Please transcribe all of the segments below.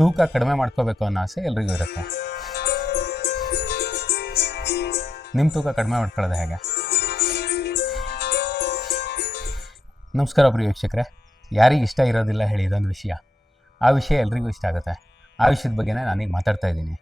ತೂಕ ಕಡಿಮೆ ಮಾಡ್ಕೋಬೇಕು ಅನ್ನೋ ಆಸೆ ಎಲ್ರಿಗೂ ಇರುತ್ತೆ. ನಿಮ್ಮ ತೂಕ ಕಡಿಮೆ ಮಾಡ್ಕೊಳ್ಳೋದು ಹೇಗೆ? ನಮಸ್ಕಾರ ಪ್ರಿಯ ವೀಕ್ಷಕರೇ. ಯಾರಿಗೆ ಇಷ್ಟ ಇರೋದಿಲ್ಲ ಹೇಳಿ ಇದೊಂದು ವಿಷಯ. ಆ ವಿಷಯ ಎಲ್ರಿಗೂ ಇಷ್ಟ ಆಗುತ್ತೆ. ಆ ವಿಷಯದ ಬಗ್ಗೆನೇ ನಾನೀಗ ಮಾತಾಡ್ತಾ ಇದ್ದೀನಿ.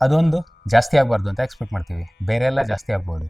ಅದೊಂದು ಜಾಸ್ತಿ ಆಗಬಾರ್ದು ಅಂತ ಎಕ್ಸ್ಪೆಕ್ಟ್ ಮಾಡ್ತೀವಿ. ಬೇರೆ ಎಲ್ಲ ಜಾಸ್ತಿ ಆಗ್ಬೋದು.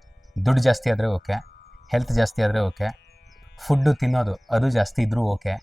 ದುಡ್ಡು ಜಾಸ್ತಿ ಆದರೆ ಓಕೆ. ಹೆಲ್ತ್ ಜಾಸ್ತಿ ಆದರೆ ಓಕೆ. ಫುಡ್ಡು ತಿನ್ನೋದು ಅದು ಜಾಸ್ತಿ ಇದ್ದರೂ ಓಕೆ.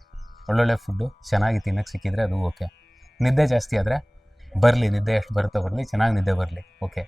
ಒಳ್ಳೊಳ್ಳೆ ಫುಡ್ಡು ಚೆನ್ನಾಗಿ ತಿನ್ನೋಕ್ಕೆ ಸಿಕ್ಕಿದರೆ ಅದು ಓಕೆ. ನಿದ್ದೆ ಜಾಸ್ತಿ ಆದರೆ ಬರಲಿ, ನಿದ್ದೆ ಎಷ್ಟು ಬರುತ್ತೋ ಬರಲಿ, ಚೆನ್ನಾಗಿ ನಿದ್ದೆ ಬರಲಿ ಓಕೆ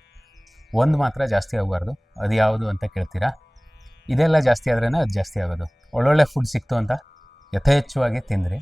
ಒಂದು ಮಾತ್ರ ಜಾಸ್ತಿ ಆಗಬಾರ್ದು, ಅದು ಯಾವುದು ಅಂತ ಕೇಳ್ತೀರಾ? ಇದೆಲ್ಲ ಜಾಸ್ತಿ ಆದ್ರೇ ಅದು ಜಾಸ್ತಿ ಆಗೋದು. ಒಳ್ಳೊಳ್ಳೆ ಫುಡ್ ಸಿಕ್ತು ಅಂತ ಯಥೇಚ್ಛವಾಗಿ ತಿಂದ್ರಿ.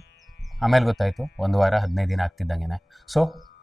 ಆಮೇಲೆ ಗೊತ್ತಾಯಿತು, ಒಂದು ವಾರ ಹದಿನೈದು ದಿನ ಆಗ್ತಿದ್ದಂಗೆ ಸೊ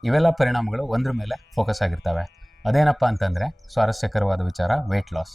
ಇವೆಲ್ಲ ಪರಿಣಾಮಗಳು ಒಂದ್ರ ಮೇಲೆ ಫೋಕಸ್ ಆಗಿರ್ತವೆ. ಅದೇನಪ್ಪ ಅಂತಂದರೆ ಸ್ವಾರಸ್ಯಕರವಾದ ವಿಚಾರ ವೆಯ್ಟ್ ಲಾಸ್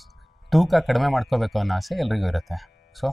ತೂಕ ಕಡಿಮೆ ಮಾಡ್ಕೋಬೇಕು ಅನ್ನೋ ಆಸೆ ಎಲ್ರಿಗೂ ಇರುತ್ತೆ. ಸೊ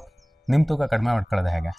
ನಿಮ್ಮ ತೂಕ ಕಡಿಮೆ ಮಾಡ್ಕೊಳ್ಳೋದು ಹೇಗೆ?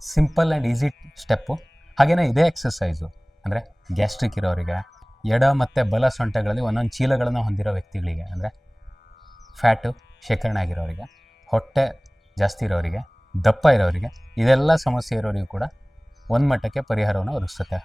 ಸಿಂಪಲ್ ಆ್ಯಂಡ್ ಈಸಿ ಸ್ಟೆಪ್ಪು ಹಾಗೆಯೇ ಇದೇ ಎಕ್ಸಸೈಸು ಅಂದರೆ ಗ್ಯಾಸ್ಟ್ರಿಕ್ ಇರೋರಿಗೆ, ಎಡ ಮತ್ತು ಬಲ ಸೊಂಟಗಳಲ್ಲಿ ಒಂದೊಂದು ಚೀಲಗಳನ್ನು ಹೊಂದಿರೋ ವ್ಯಕ್ತಿಗಳಿಗೆ, ಅಂದರೆ ಫ್ಯಾಟು ಶೇಖರಣೆ ಆಗಿರೋರಿಗೆ, ಹೊಟ್ಟೆ ಜಾಸ್ತಿ ಇರೋರಿಗೆ, ದಪ್ಪ ಇರೋರಿಗೆ, ಇದೆಲ್ಲ ಸಮಸ್ಯೆ ಇರೋರಿಗೂ ಕೂಡ ಒಂದು ಮಟ್ಟಕ್ಕೆ ಪರಿಹಾರವನ್ನು ಒದಗಿಸುತ್ತೆ.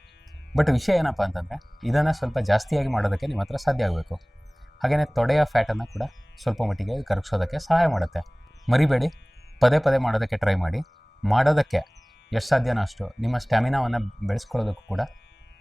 ಬಟ್ ವಿಷಯ ಏನಪ್ಪ ಅಂತಂದರೆ, ಇದನ್ನು ಸ್ವಲ್ಪ ಜಾಸ್ತಿಯಾಗಿ ಮಾಡೋದಕ್ಕೆ ನಿಮ್ಮ ಹತ್ರ ಸಾಧ್ಯ ಆಗಬೇಕು. ಹಾಗೆಯೇ ತೊಡೆಯ ಫ್ಯಾಟನ್ನು ಕೂಡ ಸ್ವಲ್ಪ ಮಟ್ಟಿಗೆ ಕರಗಿಸೋದಕ್ಕೆ ಸಹಾಯ ಮಾಡುತ್ತೆ. ಮರಿಬೇಡಿ, ಪದೇ ಪದೇ ಮಾಡೋದಕ್ಕೆ ಟ್ರೈ ಮಾಡಿ. ಮಾಡೋದಕ್ಕೆ ಎಷ್ಟು ಸಾಧ್ಯನೋ ಅಷ್ಟು ನಿಮ್ಮ ಸ್ಟ್ಯಾಮಿನಾವನ್ನು ಬೆಳೆಸ್ಕೊಳ್ಳೋದಕ್ಕೂ ಕೂಡ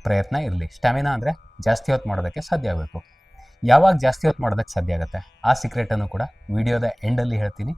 ಪ್ರಯತ್ನ ಇರಲಿ. ಸ್ಟ್ಯಾಮಿನಾ ಅಂದರೆ ಜಾಸ್ತಿ ಹೊತ್ತು ಮಾಡೋದಕ್ಕೆ ಸಾಧ್ಯ ಆಗಬೇಕು. ಯಾವಾಗ ಜಾಸ್ತಿ ಹೊತ್ತು ಮಾಡೋದಕ್ಕೆ ಸಾಧ್ಯ ಆಗುತ್ತೆ? ಆ ಸೀಕ್ರೆಟನ್ನು ಕೂಡ ವಿಡಿಯೋದ ಎಂಡಲ್ಲಿ ಹೇಳ್ತೀನಿ.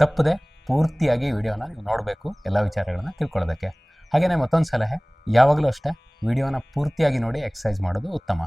ತಪ್ಪದೆ ಪೂರ್ತಿಯಾಗಿ ವಿಡಿಯೋನ ನೀವು ನೋಡಬೇಕು, ಎಲ್ಲ ವಿಚಾರಗಳನ್ನು ತಿಳ್ಕೊಳ್ಳೋದಕ್ಕೆ. ಹಾಗೆಯೇ ಮತ್ತೊಂದು ಸಲಹೆ, ಯಾವಾಗಲೂ ಅಷ್ಟೇ ವಿಡಿಯೋನ ಪೂರ್ತಿಯಾಗಿ ನೋಡಿ ಎಕ್ಸಸೈಸ್ ಮಾಡೋದು ಉತ್ತಮ.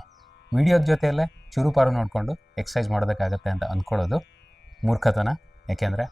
ವಿಡಿಯೋದ ಜೊತೆಯಲ್ಲೇ ಚುರುಪಾರು ನೋಡಿಕೊಂಡು ಎಕ್ಸಸೈಸ್ ಮಾಡೋದಕ್ಕಾಗತ್ತೆ ಅಂತ ಅಂದ್ಕೊಳ್ಳೋದು ಮೂರ್ಖತನ. ಯಾಕೆಂದರೆ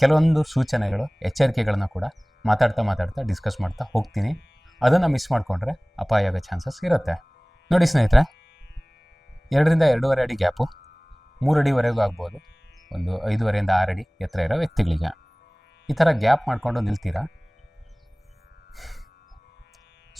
ಕೆಲವೊಂದು ಸೂಚನೆಗಳು, ಎಚ್ಚರಿಕೆಗಳನ್ನು ಕೂಡ ಮಾತಾಡ್ತಾ ಮಾತಾಡ್ತಾ ಡಿಸ್ಕಸ್ ಮಾಡ್ತಾ ಹೋಗ್ತೀನಿ. ಅದನ್ನು ಮಿಸ್ ಮಾಡಿಕೊಂಡ್ರೆ ಅಪಾಯ ಆಗೋ ಚಾನ್ಸಸ್ ಇರುತ್ತೆ. ನೋಡಿ ಸ್ನೇಹಿತರೆ, ಎರಡರಿಂದ ಎರಡೂವರೆ ಅಡಿ ಗ್ಯಾಪು ಮೂರು ಅಡಿವರೆಗೂ ಆಗ್ಬೋದು. ಒಂದು ಐದೂವರೆಯಿಂದ ಆರು ಅಡಿ ಎತ್ತರ ಇರೋ ವ್ಯಕ್ತಿಗಳಿಗೆ. ಈ ಥರ ಗ್ಯಾಪ್ ಮಾಡಿಕೊಂಡು ನಿಲ್ತೀರಾ?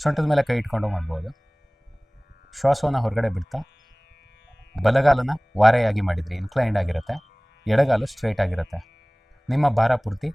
ಸೊಂಟದ ಮೇಲೆ ಕೈ ಇಟ್ಕೊಂಡು ಮಾಡ್ಬೋದು. ಶ್ವಾಸವನ್ನು ಹೊರಗಡೆ ಬಿಡ್ತಾ ಬಲಗಾಲನ ವಾರೆಯಾಗಿ ಮಾಡಿದ್ರಿ ಇನ್ಕ್ಲೈಂಡ್ ಆಗಿರುತ್ತೆ. ಎಡಗಾಲು ಸ್ಟ್ರೈಟ್ ಆಗಿರುತ್ತೆ. ನಿಮ್ಮ ಭಾರ ಪೂರ್ತಿ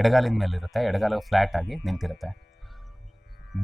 ಎಡಗಾಲಿನ ಮೇಲಿರುತ್ತೆ ಎಡಗಾಲು ಫ್ಲ್ಯಾಟ್ ಆಗಿ ನಿಂತಿರುತ್ತೆ.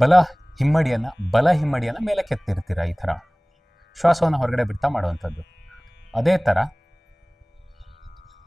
ಬಲ ಹಿಮ್ಮಡಿಯನ್ನು ಬಲ ಹಿಮ್ಮಡಿಯನ್ನು ಮೇಲೆ ಕೆತ್ತಿರ್ತೀರ ಈ ಥರ? ಶ್ವಾಸವನ್ನು ಹೊರಗಡೆ ಬಿಡ್ತಾ ಮಾಡುವಂಥದ್ದು. ಅದೇ ಥರ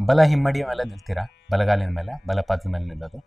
ಬಲ ಹಿಮ್ಮಡಿಯ ಮೇಲೆ ನಿಲ್ತೀರ? ಬಲಗಾಲಿನ ಮೇಲೆ ಬಲಪಾದದ ಮೇಲೆ ನಿಲ್ಲೋದು.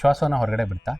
ಶ್ವಾಸವನ್ನು ಹೊರಗಡೆ ಬಿಡ್ತಾ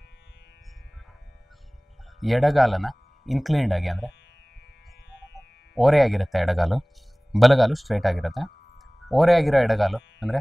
ಎಡಗಾಲನ ಇನ್ಕ್ಲೀನ್ಡ್ ಆಗಿ ಅಂದರೆ ಓರೆ ಆಗಿರುತ್ತೆ ಎಡಗಾಲು, ಬಲಗಾಲು ಸ್ಟ್ರೈಟ್ ಆಗಿರುತ್ತೆ. ಓರೆ ಆಗಿರೋ ಎಡಗಾಲು ಅಂದರೆ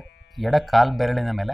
ಎಡ ಕಾಲು ಬೆರಳಿನ ಮೇಲೆ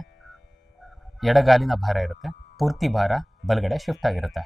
ಎಡಗಾಲಿನ ಭಾರ ಇರುತ್ತೆ, ಪೂರ್ತಿ ಭಾರ ಬಲಗಡೆ ಶಿಫ್ಟ್ ಆಗಿರುತ್ತೆ.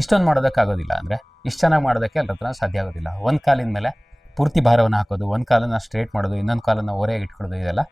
ಇಷ್ಟೊಂದು ಮಾಡೋದಕ್ಕಾಗೋದಿಲ್ಲ ಅಂದರೆ, ಇಷ್ಟು ಚೆನ್ನಾಗಿ ಮಾಡೋದಕ್ಕೆ ಎಲ್ಲರ ಹತ್ರ ಸಾಧ್ಯ ಆಗೋದಿಲ್ಲ. ಒಂದು ಕಾಲಿನ ಮೇಲೆ ಪೂರ್ತಿ ಭಾರವನ್ನು ಹಾಕೋದು, ಒಂದು ಕಾಲನ್ನು ಸ್ಟ್ರೇಟ್ ಮಾಡೋದು, ಇನ್ನೊಂದು ಕಾಲನ್ನು ಓರೆಯಾಗಿ ಇಟ್ಕೊಳ್ಳೋದು, ಇದೆಲ್ಲ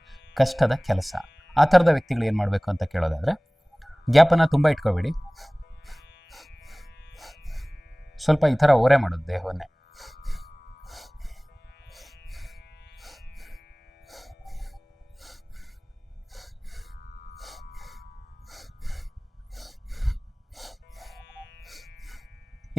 ಕಷ್ಟದ ಕೆಲಸ. ಆ ಥರದ ವ್ಯಕ್ತಿಗಳು ಏನು ಮಾಡಬೇಕು ಅಂತ ಕೇಳೋದಾದರೆ, ಗ್ಯಾಪನ್ನು ತುಂಬ ಇಟ್ಕೋಬೇಡಿ. ಸ್ವಲ್ಪ ಈ ಥರ ಓರೆ ಮಾಡೋದು ದೇಹವನ್ನೇ.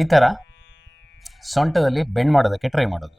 ಈ ಥರ ಸೊಂಟದಲ್ಲಿ ಬೆಂಡ್ ಮಾಡೋದಕ್ಕೆ ಟ್ರೈ ಮಾಡೋದು.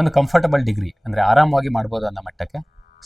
ಒಂದು ಕಂಫರ್ಟಬಲ್ ಡಿಗ್ರಿ ಅಂದರೆ ಆರಾಮವಾಗಿ ಮಾಡ್ಬೋದು ಅನ್ನೋ ಮಟ್ಟಕ್ಕೆ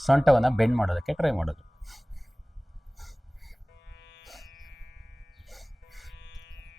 ಸೊಂಟವನ್ನು ಬೆಂಡ್ ಮಾಡೋದಕ್ಕೆ ಟ್ರೈ ಮಾಡೋದು.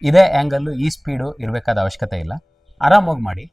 ಇದೇ ಆ್ಯಂಗಲ್ಲು ಈ ಸ್ಪೀಡು ಇರಬೇಕಾದ ಅವಶ್ಯಕತೆ ಇಲ್ಲ. ಆರಾಮಾಗಿ ಮಾಡಿ.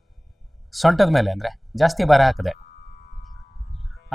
ಸೊಂಟದ ಮೇಲೆ ಅಂದರೆ ಜಾಸ್ತಿ ಭಾರ ಹಾಕದೆ.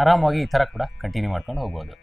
ಆರಾಮಾಗಿ ಈ ಥರ ಕೂಡ ಕಂಟಿನ್ಯೂ ಮಾಡ್ಕೊಂಡು ಹೋಗ್ಬೋದು.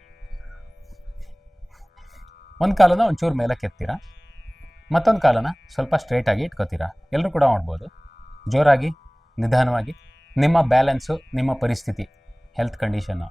ಒಂದು ಕಾಲನ ಒಂಚೂರು ಮೇಲೆ ಕೆತ್ತೀರಾ ಮತ್ತೊಂದು ಕಾಲನ ಸ್ವಲ್ಪ ಸ್ಟ್ರೇಟಾಗಿ ಇಟ್ಕೋತೀರಾ? ಎಲ್ಲರೂ ಕೂಡ ಮಾಡ್ಬೋದು. ಜೋರಾಗಿ, ನಿಧಾನವಾಗಿ, ನಿಮ್ಮ ಬ್ಯಾಲೆನ್ಸು ನಿಮ್ಮ ಪರಿಸ್ಥಿತಿ ಹೆಲ್ತ್ ಕಂಡೀಷನ್ನು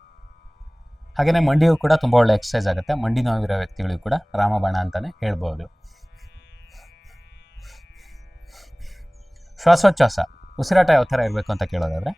ಹಾಗೆಯೇ ಮಂಡಿಯು ಕೂಡ ತುಂಬ ಒಳ್ಳೆ ಎಕ್ಸಸೈಸ್ ಆಗುತ್ತೆ. ಮಂಡಿ ನೋವಿರೋ ವ್ಯಕ್ತಿಗಳಿಗೂ ಕೂಡ ರಾಮಬಾಣ ಅಂತಲೇ ಹೇಳ್ಬೋದು. ಶ್ವಾಸೋಚ್ಛ್ವಾಸ, ಉಸಿರಾಟ ಯಾವ ಥರ ಇರಬೇಕು ಅಂತ ಕೇಳೋದಾದರೆ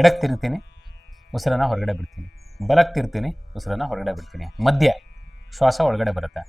ಎಡಕ್ಕೆ ತಿರುಗ್ತೀನಿ, ಉಸಿರನ್ನ ಹೊರಗಡೆ ಬಿಡ್ತೀನಿ. ಬಲಕ್ಕೆ ತಿರ್ತೀನಿ ಉಸಿರನ್ನ ಹೊರಗಡೆ ಬಿಡ್ತೀನಿ. ಮಧ್ಯ ಶ್ವಾಸ ಒಳಗಡೆ ಬರುತ್ತೆ.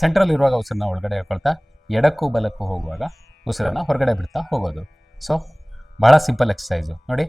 ಸೆಂಟ್ರಲ್ ಇರುವಾಗ ಉಸಿರನ್ನ ಒಳಗಡೆ ಹೇಳ್ಕೊಳ್ತಾ ಎಡಕ್ಕೂ ಬಲಕ್ಕೂ ಹೋಗುವಾಗ ಉಸಿರನ್ನ ಹೊರಗಡೆ ಬಿಡ್ತಾ ಹೋಗೋದು. ಸೊ ಬಹಳ ಸಿಂಪಲ್ ಎಕ್ಸಸೈಸು ನೋಡಿ,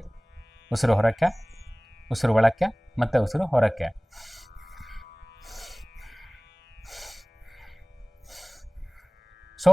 ಉಸಿರು ಹೊರಕ್ಕೆ, ಉಸಿರು ಒಳಕ್ಕೆ ಮತ್ತು ಉಸಿರು ಹೊರಕ್ಕೆ. ಸೊ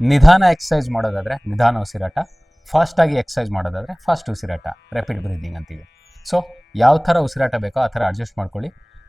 ನಿಧಾನ ಎಕ್ಸಸೈಸ್ ಮಾಡೋದಾದರೆ ನಿಧಾನ ಉಸಿರಾಟ ಫಾಸ್ಟಾಗಿ ಎಕ್ಸಸೈಸ್ ಮಾಡೋದಾದರೆ ಫಾಸ್ಟ್ ಉಸಿರಾಟ ರ್ಯಾಪಿಡ್ ಬ್ರೀದಿಂಗ್ ಅಂತೀವಿ. ಸೊ ಯಾವ ಥರ ಉಸಿರಾಟ ಬೇಕೋ ಆ ಥರ ಅಡ್ಜಸ್ಟ್ ಮಾಡ್ಕೊಳ್ಳಿ.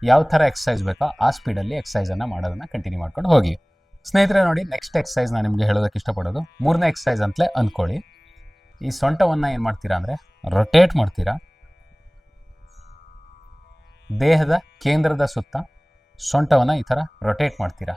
ಯಾವ ಥರ ಎಕ್ಸಸೈಸ್ ಬೇಕೋ ಆ ಸ್ಪೀಡಲ್ಲಿ ಎಕ್ಸಸೈಸನ್ನು ಮಾಡೋದನ್ನು ಕಂಟಿನ್ಯೂ ಮಾಡ್ಕೊಂಡು ಹೋಗಿ. ಸ್ನೇಹಿತರೆ ನೋಡಿ ನೆಕ್ಸ್ಟ್ ಎಕ್ಸಸೈಸ್ ನಾನು ನಿಮಗೆ ಹೇಳೋದಕ್ಕೆ ಇಷ್ಟಪಡೋದು. ಮೂರನೇ ಎಕ್ಸಸೈಸ್ ಅಂತಲೇ ಅಂದ್ಕೊಳ್ಳಿ ಈ ಸೊಂಟವನ್ನು ಏನು ಮಾಡ್ತೀರಾ ಅಂದರೆ ರೊಟೇಟ್ ಮಾಡ್ತೀರಾ. ದೇಹದ ಕೇಂದ್ರದ ಸುತ್ತ ಸೊಂಟವನ್ನು ಈ ಥರ ರೊಟೇಟ್ ಮಾಡ್ತೀರಾ.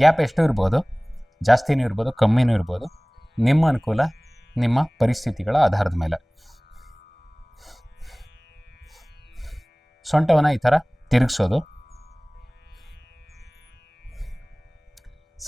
ಗ್ಯಾಪ್ ಎಷ್ಟು ಇರ್ಬೋದು, ಜಾಸ್ತಿನೂ ಇರ್ಬೋದು, ಕಮ್ಮಿನೂ ಇರ್ಬೋದು, ನಿಮ್ಮ ಅನುಕೂಲ, ನಿಮ್ಮ ಪರಿಸ್ಥಿತಿಗಳ ಆಧಾರದ ಮೇಲೆ. ಸೊಂಟವನ್ನು ಈ ಥರ ತಿರುಗಿಸೋದು.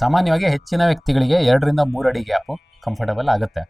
ಸಾಮಾನ್ಯವಾಗಿ ಹೆಚ್ಚಿನ ವ್ಯಕ್ತಿಗಳಿಗೆ ಎರಡರಿಂದ ಮೂರು ಅಡಿ ಗ್ಯಾಪು ಕಂಫರ್ಟಬಲ್ ಆಗುತ್ತೆ.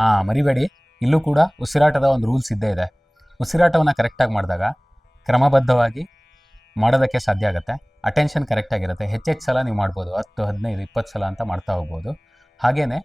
ಹಾಂ, ಮರಿಬೇಡಿ. ಇಲ್ಲೂ ಕೂಡ ಉಸಿರಾಟದ ಒಂದು ರೂಲ್ಸ್ ಇದ್ದೇ ಇದೆ. ಉಸಿರಾಟವನ್ನು ಕರೆಕ್ಟಾಗಿ ಮಾಡಿದಾಗ ಕ್ರಮಬದ್ಧವಾಗಿ ಮಾಡೋದಕ್ಕೆ ಸಾಧ್ಯ ಆಗುತ್ತೆ. ಅಟೆನ್ಷನ್ ಕರೆಕ್ಟಾಗಿರುತ್ತೆ ಹೆಚ್ಚೆಚ್ಚು ಸಲ ನೀವು ಮಾಡ್ಬೋದು. ಹತ್ತು, ಹದಿನೈದು, ಇಪ್ಪತ್ತು ಸಲ ಅಂತ ಮಾಡ್ತಾ ಹೋಗ್ಬೋದು. ಹಾಗೆಯೇ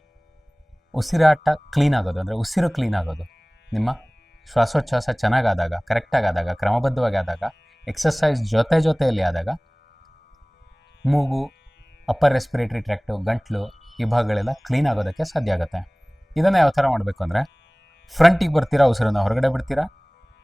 ಉಸಿರಾಟ ಕ್ಲೀನ್ ಆಗೋದು. ಅಂದರೆ ಉಸಿರು ಕ್ಲೀನ್ ಆಗೋದು. ನಿಮ್ಮ ಶ್ವಾಸೋಚ್ಛ್ವಾಸ ಚೆನ್ನಾಗಾದಾಗ ಕರೆಕ್ಟಾಗಿ ಆದಾಗ ಕ್ರಮಬದ್ಧವಾಗಿ ಆದಾಗ ಎಕ್ಸಸೈಸ್ ಜೊತೆ ಜೊತೆಯಲ್ಲಿ ಆದಾಗ, ಮೂಗು ಅಪ್ಪರ್ ರೆಸ್ಪಿರೇಟರಿ ಟ್ರ್ಯಾಕ್ಟು ಗಂಟ್ಲು ಈ ಭಾಗಗಳೆಲ್ಲ ಕ್ಲೀನ್ ಆಗೋದಕ್ಕೆ ಸಾಧ್ಯ ಆಗುತ್ತೆ. ಇದನ್ನು ಯಾವ ಥರ ಮಾಡಬೇಕು ಅಂದರೆ ಫ್ರಂಟಿಗೆ ಬರ್ತೀರಾ ಉಸಿರನ್ನ, ಹೊರಗಡೆ ಬಿಡ್ತೀರಾ?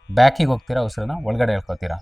ಬ್ಯಾಕಿಗೆ ಹೋಗ್ತೀರಾ ಉಸಿರನ್ನ, ಒಳಗಡೆ ಹೇಳ್ಕೊತೀರಾ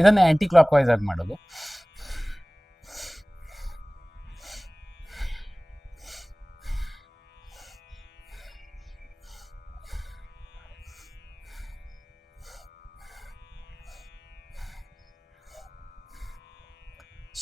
ಇದನ್ನು ಆ್ಯಂಟಿ ಕ್ಲಾಕ್ ಆಗಿ ಮಾಡೋದು.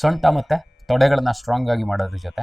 ಸೊಂಟ ಮತ್ತು ತೊಡೆಗಳನ್ನು ಸ್ಟ್ರಾಂಗ್ ಆಗಿ ಮಾಡೋದ್ರ ಜೊತೆ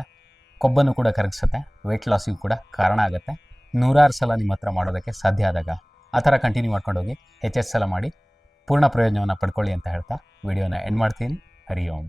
ಕೊಬ್ಬನ್ನು ಕೂಡ ಕರಗಿಸುತ್ತೆ ವೆಯ್ಟ್ ಲಾಸಿಗೂ ಕೂಡ ಕಾರಣ ಆಗುತ್ತೆ. ನೂರಾರು ಸಲ ನಿಮ್ಮ ಹತ್ರ ಮಾಡೋದಕ್ಕೆ ಸಾಧ್ಯ ಆದಾಗ ಆ ಥರ ಕಂಟಿನ್ಯೂ ಮಾಡ್ಕೊಂಡು ಹೋಗಿ ಹೆಚ್ಚೆಚ್ಚು ಸಲ ಮಾಡಿ ಪೂರ್ಣ ಪ್ರಯೋಜನವನ್ನು ಪಡ್ಕೊಳ್ಳಿ ಅಂತ ಹೇಳ್ತಾ ವಿಡಿಯೋನ ಎಂಡ್ ಮಾಡ್ತೀನಿ. ಹರಿ ಓಂ.